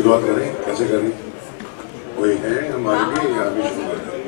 शुरुआत करें, कैसे करें? कोई है हमारे लिए? या अभी शुरू करें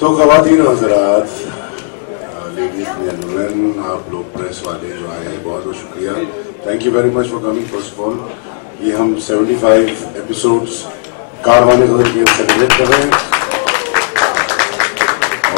तो खवातीन हजरात लेडीज़ आप लोग प्रेस वाले जो आए हैं बहुत बहुत शुक्रिया। Thank you very much for coming first of all ये हम 75 एपिसोड्स कारवाने गदर के सेलिब्रेट कर रहे हैं।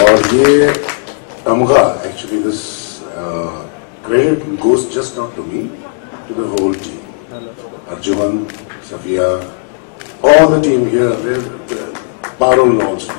और ये तमगा actually this credit goes just not to me to the whole team Arjuman, Safia, all the team here, Parul also.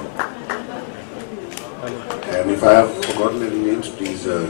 And if I have forgotten any names, please uh,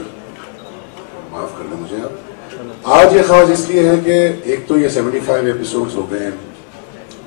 माफ़ कर मुझे आप। आज ये खास इसलिए है कि एक तो ये 75 एपिसोड्स हो गए हैं।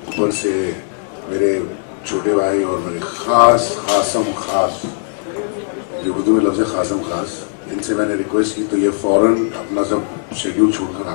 ऊपर से मेरे छोटे भाई और मेरे खास खासम खास जो उर्दू में लफ्ज खासम खास इनसे मैंने रिक्वेस्ट की तो ये फ़ौरन अपना सब शेड्यूल छोड़कर आ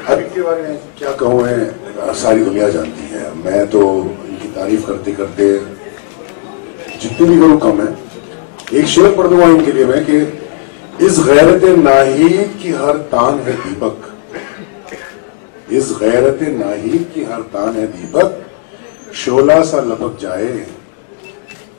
अब इनके बारे में क्या कहूँ है सारी दुनिया जानती है। मैं तो इनकी तारीफ़ करते करते जितनी भी करूँ कम है, एक शेर पढ़ दूँगा इनके लिए मैं कि, इस गैरत नाहीद की हर तान है दीपक। इस गैरत नाहीद की हर तान है दीपक। शोला सा लपक जाए,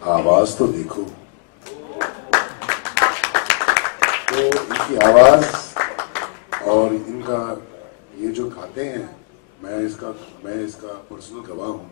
आवाज़ तो देखो। तो इनकी आवाज़ और इनका ये जो खाते हैं मैं इसका मैं इसका पर्सनल गवाह हूँ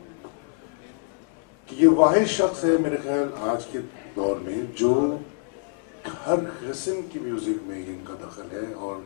कि ये वाहिद शख्स है मेरे ख्याल आज के दौर में जो हर किस्म की म्यूज़िक में इनका दखल है और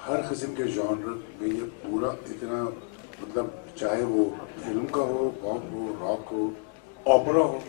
हर किस्म के जॉनर में ये पूरा इतना मतलब चाहे वो फ़िल्म का हो पॉप हो रॉक हो ओपरा हो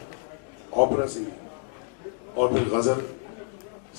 ओपरा सिंगिंग और फिर गज़ल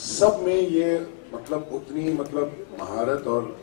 सब में ये मतलब उतनी मतलब महारत और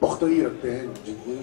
पुख्तगी रखते हैं जितनी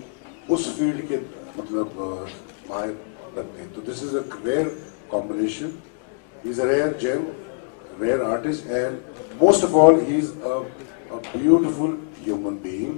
उस फ़ील्ड के मतलब माहिर रखते हैं। तो this is a rare combination is a rare gem rare artist and most of all he is a beautiful human being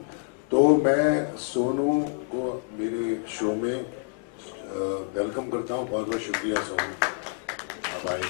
तो मैं सोनू को मेरे शो में वेलकम करता हूँ। बहुत बहुत शुक्रिया सोनू। भाई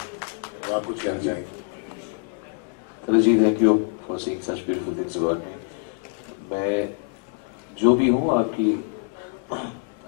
तो आप कुछ कहना चाहेंगे? जी thank you for seeing such beautiful things about me मैं जो भी हूँ, आपकी,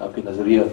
आपके नज़रिया।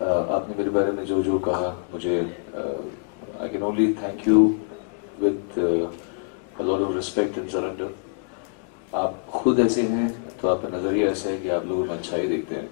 आपने मेरे बारे में जो जो कहा, मुझे I can only thank you with lot of respect and surrender आप खुद ऐसे हैं तो आपका नज़रिया ऐसा है कि आप लोगों में अच्छाई देखते हैं।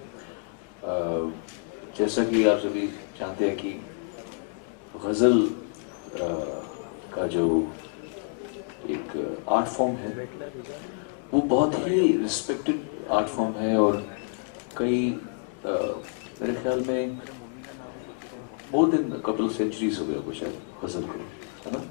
जैसा कि आप सभी जानते हैं कि गज़ल का जो एक आर्ट फॉर्म है वो बहुत ही रिस्पेक्टेड आर्ट फॉर्म है और कई आ, मेरे ख्याल में मोर देन कपल सेंचुरीज हो गया कुछ गज़ल को है ना?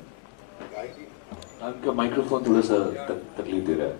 आपका माइक्रोफोन थोड़ा सा तक, तकलीफ़ दे रहा है?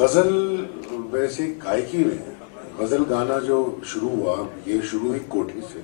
गज़ल वैसे गायकी में गज़ल गाना जो शुरू हुआ ये शुरू हुई कोठी से।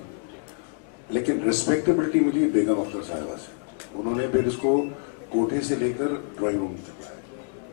लेकिन रिस्पेक्टेबिलिटी मिली बेगम अख्तर साहिबा से उन्होंने फिर इसको कोठे से लेकर ड्राइंग रूम तक लाया।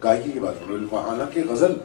गायकी की बात करो हालाँकि गज़ल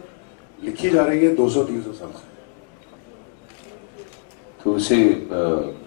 लिखी जा रही है 200-300 साल से। तो उसे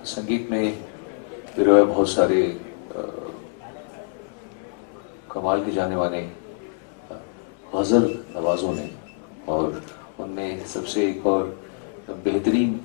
संगीत में फिर बहुत सारे आ, कमाल के जाने वाले गज़ल नवाजों ने और उनमें सबसे एक और बेहतरीन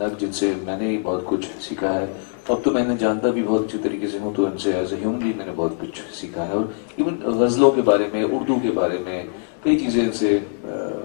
नग जिनसे मैंने बहुत कुछ सीखा है। अब तो मैंने जानता भी बहुत अच्छी तरीके से हूँ तो उनसे एज ए ह्यूमन भी मैंने बहुत कुछ सीखा है। और इवन गज़लों के बारे में, उर्दू के बारे में, कई चीज़ें इनसे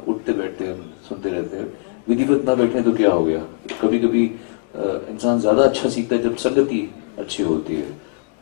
उठते बैठते हम सुनते रहते हैं। विधिवत ना बैठे तो क्या हो गया? कभी कभी इंसान ज़्यादा अच्छा सीखता है जब संगति अच्छी होती है।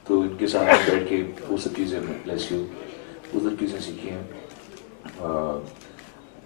तो इनके साथ बैठ के वो सब चीज़ें ब्लेस यू वो सब चीज़ें सीखी हैं।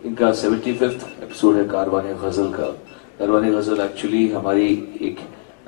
इनका सेवेंटी फिफ्थ एपिसोड है कारवान गज़ल का। कारवान गज़ल एक्चुअली हमारी एक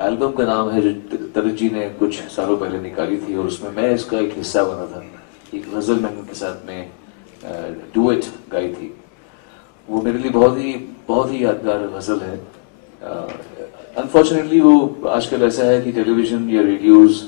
एल्बम का नाम है जो तरज जी ने कुछ सालों पहले निकाली थी और उसमें मैं इसका एक हिस्सा बना था। एक गज़ल मैं उनके साथ में डुएट गाई थी। वो मेरे लिए बहुत ही बहुत ही यादगार गज़ल है। अनफॉर्चुनेटली वो आजकल ऐसा है कि टेलीविज़न या रेडियोज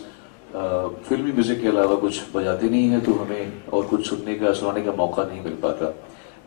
फिल्मी म्यूज़िक के अलावा कुछ बजाते नहीं है तो हमें और कुछ सुनने का, सुनाने का मौका नहीं मिल पाता।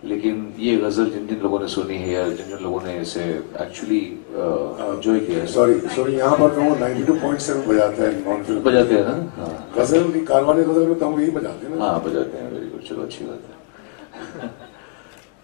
लेकिन ये गज़ल जिन जिन लोगों ने सुनी है या जिन जिन लोगों ने इसे एक्चुअली एंजॉय किया है। सॉरी सॉरी यहाँ पर तो वो 92.7 बजाता है नॉन फ़िल्म बजाते हैं ना? हाँ। गज़ल की कारवानी गज़ल में तो हम यही बजाते हैं ना। हाँ बजाते हैं वेरी गुड चलो अच्छी बात है।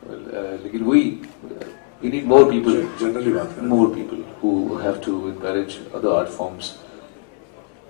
Uh, लेकिन वही we need more people generally बात करें more people who have to encourage other art forms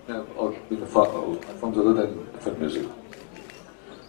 uh, or you know, fa- art forms other than film music.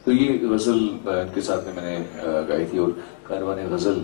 तो ये गज़ल इनके साथ में मैंने गाई थी और कारवान गज़ल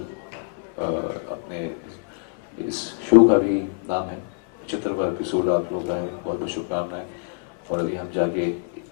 अपने इस शो का भी नाम है। पचहत्तरवा एपिसोड आप लोग का है। बहुत बहुत शुभकामनाएँ। और अभी हम जाके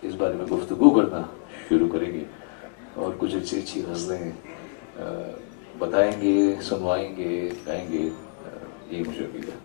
इस बारे में गुफ्तगू करना शुरू करेंगे और कुछ अच्छी अच्छी गज़लें बताएँगे, सुनवाएँगे, गाएँगे। यही मुझे उम्मीद है।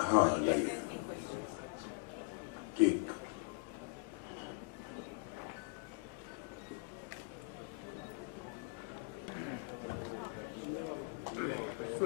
हाँ लाइए।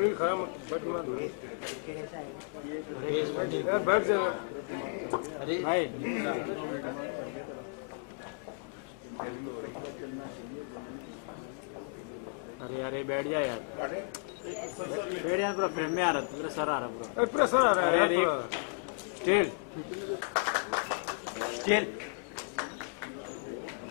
सुनील खड़ा मत बैठ मत। यार बैठ जा। भाई। अरे अरे बैठ जा यार। बैठ जा पूरा फ्रेम में आ रहा पूरा सर आ रहा पूरा। अरे प्रेशर आ रहा है अरे, यार अरे, स्टील। स्टील।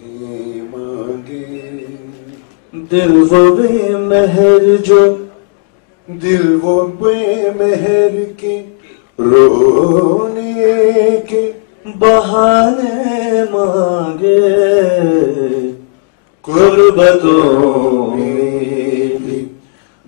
के मांगे। दिल वो मेहर जो, दिल वो बेमहर के रोने के बहाने मांगे। गुर्बतों में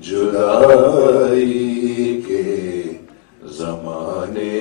जुदाई के जमाने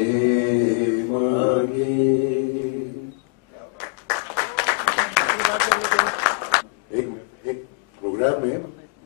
मांगे। एक एक प्रोग्राम में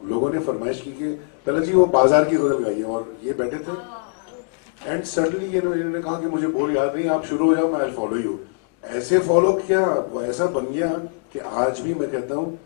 लोगों ने फरमाइश की कि, पहले जी वो बाज़ार की गज़ल गाइए और ये बैठे थे। एंड सडनली ये इन्होंने कहा कि मुझे बोल याद नहीं, आप शुरू हो जाओ, मैं फॉलो यू ऐसे फॉलो किया, वो ऐसा बन गया कि आज भी मैं कहता हूँ,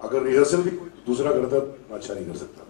अगर रिहर्सल भी दूसरा करता अच्छा नहीं कर सकता।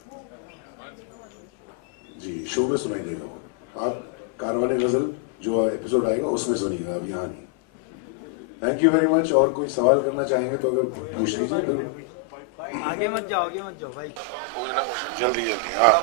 जी शो में सुनाई देगा वो। आप कारवाने गज़ल जो एपिसोड आएगा उसमें सुनिएगा अब यहाँ नहीं। थैंक यू वेरी मच और कोई सवाल करना चाहेंगे तो अगर पूछ लीजिए फिर आगे मत जाओ आगे मत जाओ भाई। जल्दी जल्दी हाँ।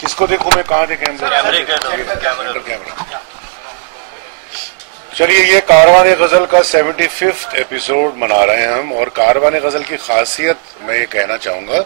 किसको देखो मैं कहाँ देखें अंदर? कैमरा कैमरा चलिए ये कारवान गज़ल का 75th एपिसोड मना रहे हैं हम और कारवान गज़ल की खासियत मैं ये कहना चाहूँगा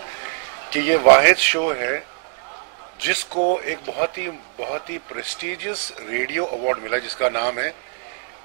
कि ये वाहिद शो है जिसको एक बहुत ही बहुत ही प्रेस्टिजियस रेडियो अवार्ड मिला जिसका नाम है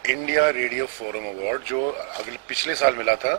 इंडिया रेडियो फोरम अवार्ड जो अगले पिछले साल मिला था।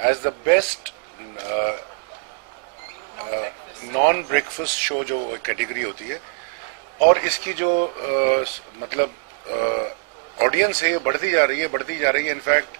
As the best non breakfast show जो कैटेगरी होती है। और इसकी जो स- मतलब ऑडियंस uh, है ये बढ़ती जा रही है बढ़ती जा रही है। इनफैक्ट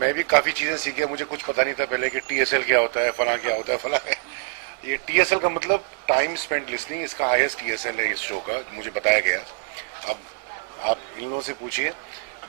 मैं भी काफ़ी चीज़ें सीखी मुझे कुछ पता नहीं था पहले कि टीएसएल क्या होता है फला क्या होता है फला है। ये टीएसएल का मतलब टाइम स्पेंड लिसनिंग इसका हाईएस्ट टीएसएल है इस शो का, मुझे बताया गया। अब आप इन लोगों से पूछिए।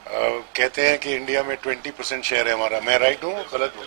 कहते हैं कि इंडिया में 20 परसेंट शेयर है हमारा। मैं राइट हूँ, गलत हूँ?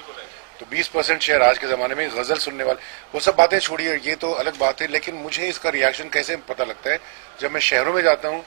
तो 20 परसेंट शेयर आज के ज़माने में गज़ल सुनने वाले वो सब बातें छोड़िए, ये तो अलग बात है, लेकिन मुझे इसका रिएक्शन कैसे पता लगता है? जब मैं शहरों में जाता हूँ,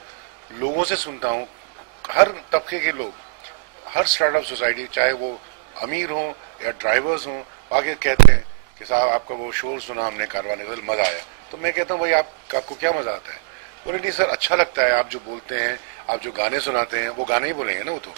लोगों से सुनता हूँ, हर तबके के लोग, हर स्टार्टअप सोसाइटी चाहे वो अमीर हों या ड्राइवर्स हों, आगे कहते हैं कि साहब, आपका वो शोर सुना हमने कारवाने गज़ल मज़ा आया। तो मैं कहता हूँ, भाई, आप, आपको क्या मज़ा आता है? बोले, नहीं सर अच्छा लगता है, आप जो बोलते हैं, आप जो गाने सुनाते हैं, वो गाने ही बोलेंगे ना वो तो।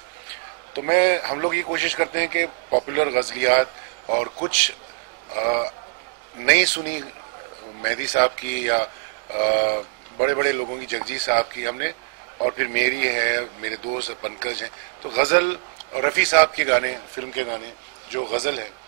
तो मैं, हम लोग ये कोशिश करते हैं कि पॉपुलर गजलियात और कुछ नई सुनी मेहदी साहब की या बड़े बड़े लोगों की, जगजीत साहब की हमने, और फिर मेरी है, मेरे दोस्त, पंकज हैं। तो गज़ल और रफ़ी साहब के गाने, फ़िल्म के गाने, जो गज़ल है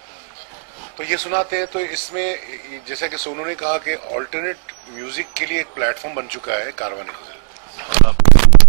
तो ये सुनाते हैं तो इसमें जैसा कि सोनू ने कहा कि ऑल्टरनेट म्यूज़िक के लिए एक प्लेटफॉर्म बन चुका है कारवान गज़ल आप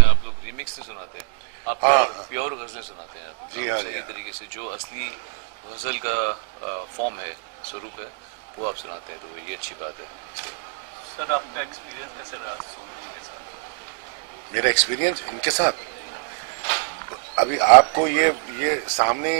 आप लोग रिमिक्स से सुनाते हैं। आप हाँ। प्योर गजलें सुनाते हैं। आप जी हाँ, सही हाँ। तरीके से जो असली गज़ल का फॉर्म है स्वरूप है वो आप सुनाते हैं तो ये अच्छी बात है। सर आपका एक्सपीरियंस कैसे रहा सोनू के साथ? मेरा एक्सपीरियंस इनके साथ? अभी आपको ये ये सामने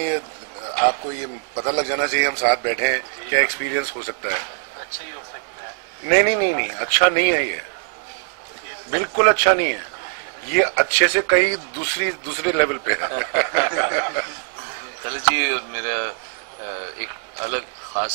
आपको ये पता लग जाना चाहिए हम साथ बैठे हैं क्या एक्सपीरियंस हो सकता है? अच्छा ही हो सकता है। नहीं नहीं नहीं नहीं अच्छा नहीं है ये। बिल्कुल अच्छा नहीं है। ये अच्छे से कई दूसरी दूसरे लेवल पे है। जी मेरा एक अलग खास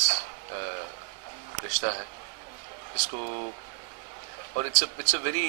रिश्ता है। इसको और it's it's a very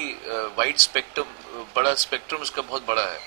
wide spectrum बड़ा स्पेक्ट्रम इसका बहुत बड़ा है।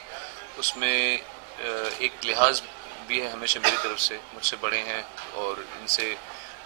उसमें एक लिहाज भी है हमेशा मेरी तरफ़ से मुझसे बड़े हैं और इनसे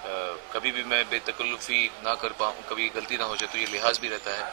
अ, कभी भी मैं बेतकल्लुफ़ी ना कर पाऊँ कभी गलती ना हो जाए तो ये लिहाज भी रहता है।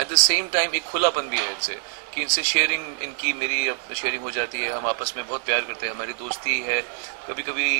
एट द सेम टाइम एक खुलापन भी है इनसे कि इनसे शेयरिंग इनकी मेरी शेयरिंग हो जाती है हम आपस में बहुत प्यार करते हैं हमारी दोस्ती है। कभी कभी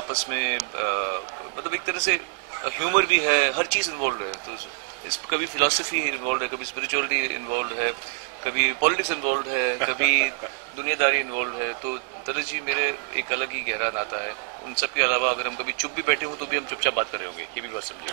आपस में अ, मतलब एक तरह से ह्यूमर भी है हर चीज़ इन्वॉल्व है तो इस कभी फिलासफी इन्वॉल्व है कभी स्पिरिचुअलिटी इन्वॉल्व है कभी पॉलिटिक्स इन्वॉल्व है कभी दुनियादारी इन्वॉल्व है तो तरह जी मेरे एक अलग ही गहरा नाता है। उन सब के अलावा अगर हम कभी चुप भी बैठे हों तो भी हम चुपचाप बात कर रहे होंगे ये भी बात समझिए।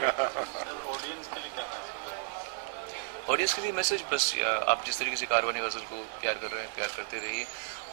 ऑडियंस के लिए मैसेज बस आप जिस तरीके से कारवानी गज़ल को प्यार कर रहे हैं प्यार करते रहिए।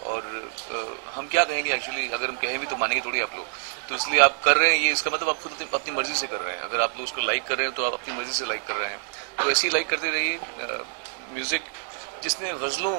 और अ, हम क्या कहेंगे एक्चुअली अगर हम कहें भी तो मानेंगे थोड़ी आप लोग। तो इसलिए आप कर रहे हैं ये इसका मतलब आप खुद अपनी मर्ज़ी से कर रहे हैं। अगर आप लोग उसको लाइक कर रहे हैं तो आप अपनी मर्ज़ी से लाइक कर रहे हैं। तो ऐसे ही लाइक करते रहिए म्यूज़िक जिसने गज़लों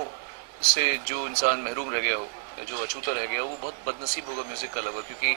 से जो इंसान महरूम रह गया हो जो अछूता रह गया वो बहुत बदनसीब होगा म्यूज़िक का लवर क्योंकि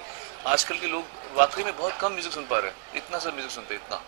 आजकल के लोग वाकई में बहुत कम म्यूज़िक सुन पा रहे हैं। इतना सा म्यूज़िक सुनते इतना।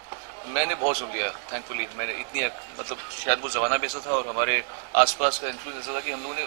मैंने बहुत सुन लिया थैंकफुली मैंने इतनी मतलब शायद वो ज़माना भी ऐसा था और हमारे आसपास का इन्फ्लुएंस ऐसा था कि हम लोगों ने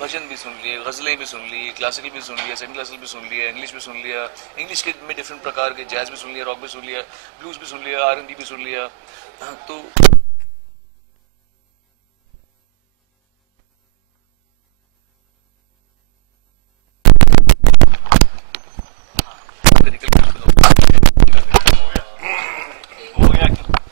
भजन भी सुन लिए, गज़लें भी सुन ली क्लासिकल भी सुन लिया सेमी क्लासिकल भी सुन लिया इंग्लिश भी सुन लिया इंग्लिश के में डिफरेंट प्रकार के जैज भी सुन लिया रॉक भी सुन लिया ब्लूज भी सुन लिया आरएनडी भी सुन लिया। तो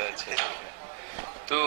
अच्छा तो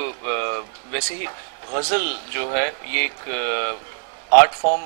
वैसे ही गज़ल जो है, ये एक आर्ट फॉर्म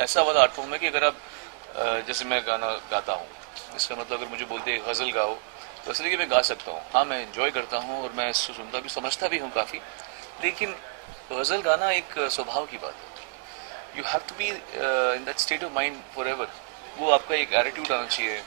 ऐसा वाला आर्ट फॉर्म है कि अगर आप जैसे मैं गाना गाता हूँ, इसका मतलब अगर मुझे बोलते हैं गज़ल गाओ तो इसलिए कि मैं गा सकता हूँ। हाँ मैं इंजॉय करता हूँ और मैं सुनता भी, समझता भी हूँ काफ़ी, लेकिन गज़ल गाना एक स्वभाव की बात है। You have to be in that state of mind forever वो आपका एक एटीट्यूड आना चाहिए।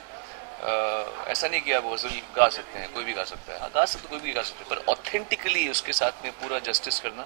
ऐसा नहीं कि आप गज़ल गा सकते हैं, कोई भी गा सकता है। हाँ गा सकते, कोई भी गा सकते पर ऑथेंटिकली उसके साथ में पूरा जस्टिस करना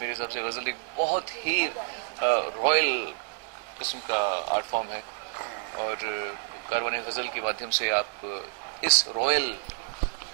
मेरे हिसाब से गज़ल एक बहुत ही रॉयल किस्म का आर्ट फॉर्म है। और कारवान गज़ल के माध्यम से आप इस रॉयल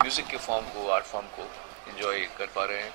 म्यूज़िक के फॉर्म को आर्ट फॉर्म को इंजॉय कर पा रहे हैं।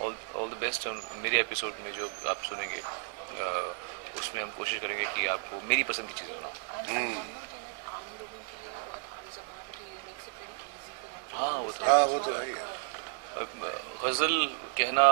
ऑल द बेस्ट मेरे एपिसोड में जो आप सुनेंगे। उसमें हम कोशिश करेंगे कि आपको मेरी पसंद की चीज़ें सुनाऊं। हाँ वो तो हाँ वो तो है गज़ल कहना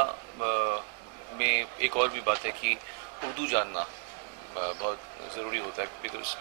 में एक और भी बात है कि उर्दू जानना बहुत ज़रूरी होता है बिकॉज़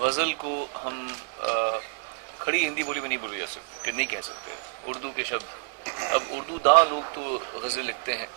गज़ल को हम खड़ी हिंदी बोली में नहीं बोली जा सकते नहीं कह सकते। उर्दू के शब्द। अब उर्दू दा लोग तो गज़ल लिखते हैं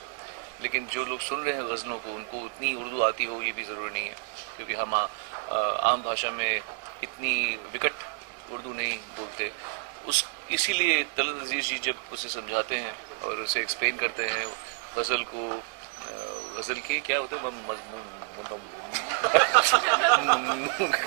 लेकिन जो लोग सुन रहे हैं गज़लों को उनको उतनी उर्दू आती हो ये भी ज़रूरी नहीं है क्योंकि हम आ, आम भाषा में इतनी विकट उर्दू नहीं बोलते। उस इसीलिए तलत अज़ीज़ जी जब उसे समझाते हैं और उसे एक्सप्लेन करते हैं गज़ल को गज़ल के क्या होता है? मजमून-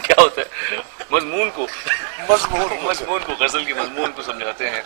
क्या होता है? मजमून को मजमून। मजमून को गज़ल के मजमून को समझाते हैं।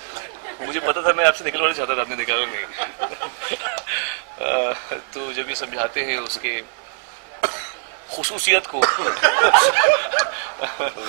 मुझे पता था मैं आपसे निकलवाना चाहता था आपने निकाला नहीं तो जब ये समझाते हैं उसके खसूसियत को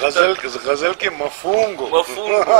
गज़ल गज़ल के मफहूम को मफहूम को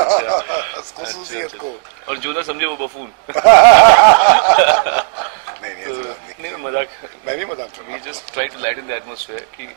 खसूसियत को और जो ना समझे वो बफून नहीं नहीं ऐसी बात नहीं नहीं मज़ाक मैं भी मज़ाक we just try to lighten the atmosphere कि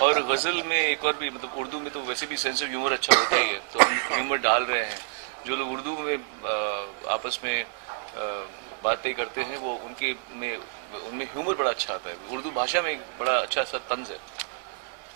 और गज़ल में एक और भी मतलब उर्दू में तो वैसे भी सेंस ऑफ़ ह्यूमर अच्छा होता ही है तो हम ह्यूमर डाल रहे हैं जो लोग उर्दू में आपस में बातें करते हैं वो उनके में उनमें ह्यूमर बड़ा अच्छा आता है। उर्दू भाषा में एक बड़ा अच्छा सा तंज है।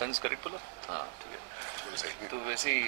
तंज करेक्ट बोला? हाँ ठीक है। तो वैसे ही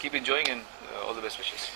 keep enjoying and all the best wishes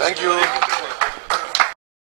thank you